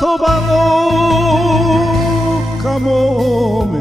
とばのかもめ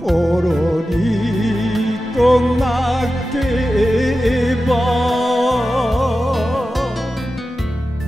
ほろりと泣けば。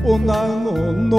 女子の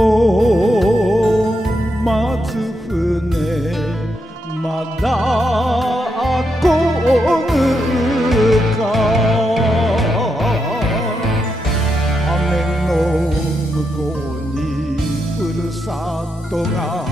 さとが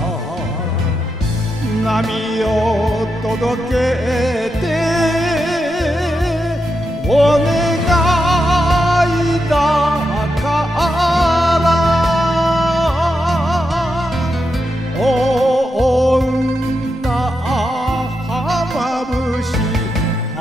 波を届けてお願いだからお女浜節は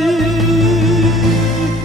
り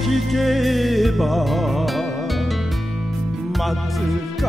聞けば松風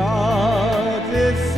騒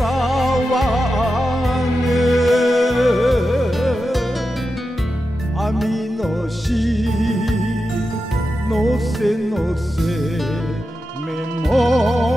ぐ網のしのせのせ目も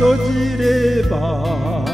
閉じれば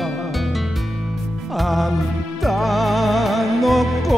あんたの声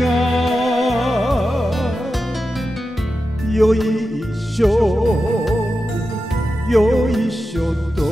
がよいしょよいしょと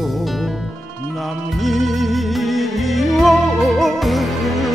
波を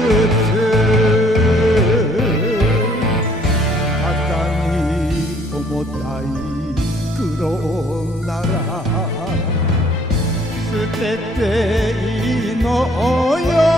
打つ。肩に重たい黒ならてていいのよ。